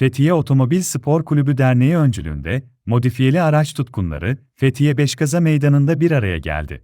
Fethiye Otomobil Spor Kulübü Derneği öncülüğünde modifiyeli araç tutkunları Fethiye Beşkaza Meydanı'nda bir araya geldi.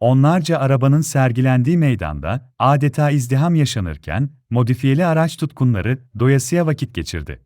Onlarca arabanın sergilendiği meydanda adeta izdiham yaşanırken modifiyeli araç tutkunları doyasıya vakit geçirdi.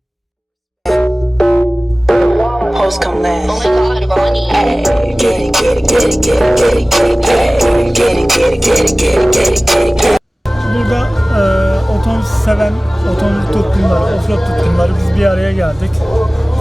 Seven, otomobil tutkunları, offroad tutkunları biz bir araya geldik.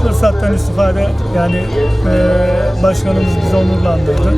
Fırsattan istifade yani e, başkanımız bizi onurlandırdı.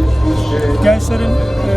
Gençlerin e,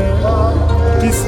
pist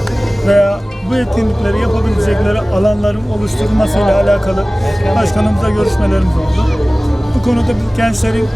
veya bu etkinlikleri yapabilecekleri alanların oluşturulmasıyla alakalı başkanımızla görüşmelerimiz oldu. Bu konuda gençlerin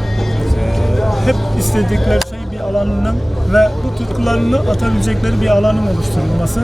hep istedikleri şey bir alanının ve bu tutkularını atabilecekleri bir alanın oluşturulması.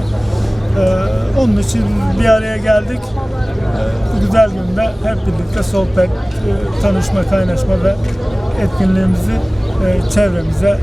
Ee, onun için bir araya geldik. Ee, güzel günde hep birlikte sohbet, e, tanışma, kaynaşma ve etkinliğimizi e, çevremize,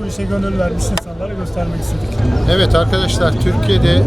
bu işe gönül vermiş insanlara göstermek istedik. Evet arkadaşlar Türkiye'de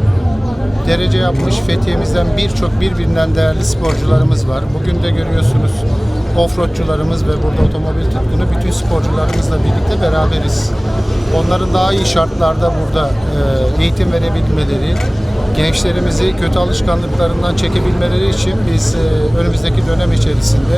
derece yapmış Fethiye'mizden birçok birbirinden değerli sporcularımız var. Bugün de görüyorsunuz offroadçularımız ve burada otomobil tutkunu bütün sporcularımızla birlikte beraberiz. Onların daha iyi şartlarda burada e, eğitim verebilmeleri, gençlerimizi kötü alışkanlıklarından çekebilmeleri için biz e, önümüzdeki dönem içerisinde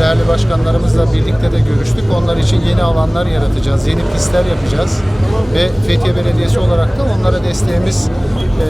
değerli başkanlarımızla birlikte de görüştük. Onlar için yeni alanlar yaratacağız, yeni pistler yapacağız ve Fethiye Belediyesi olarak da onlara desteğimiz e,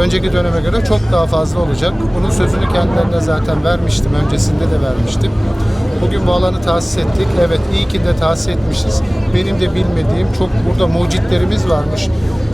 önceki döneme göre çok daha fazla olacak. Bunun sözünü kendilerine zaten vermiştim, öncesinde de vermiştim. Bugün bu alanı tahsis ettik. Evet iyi ki de tahsis etmişiz. Benim de bilmediğim çok burada mucitlerimiz varmış.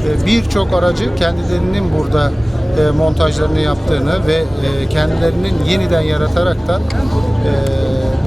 E, Birçok aracı kendilerinin burada e, montajlarını yaptığını ve e, kendilerinin yeniden yarataraktan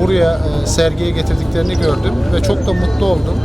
buraya sergiye getirdiklerini gördüm ve çok da mutlu oldum.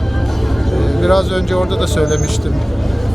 Biraz önce orada da söylemiştim.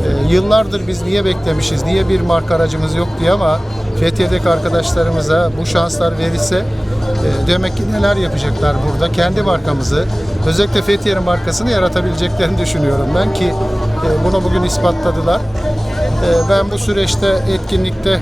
E, Yıllardır biz niye beklemişiz, niye bir marka aracımız yok diye ama Fethiye'deki arkadaşlarımıza bu şanslar verilse e, demek ki neler yapacaklar burada. Kendi markamızı, özellikle Fethiye'nin markasını yaratabileceklerini düşünüyorum ben ki e, bunu bugün ispatladılar. E, Ben bu süreçte etkinlikte e,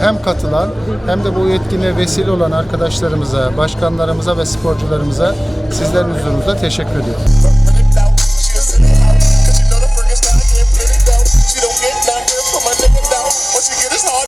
hem katılan hem de bu etkinliğe vesile olan arkadaşlarımıza, başkanlarımıza ve sporcularımıza sizlerin huzurunuzda teşekkür ediyorum.